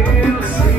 feel the same.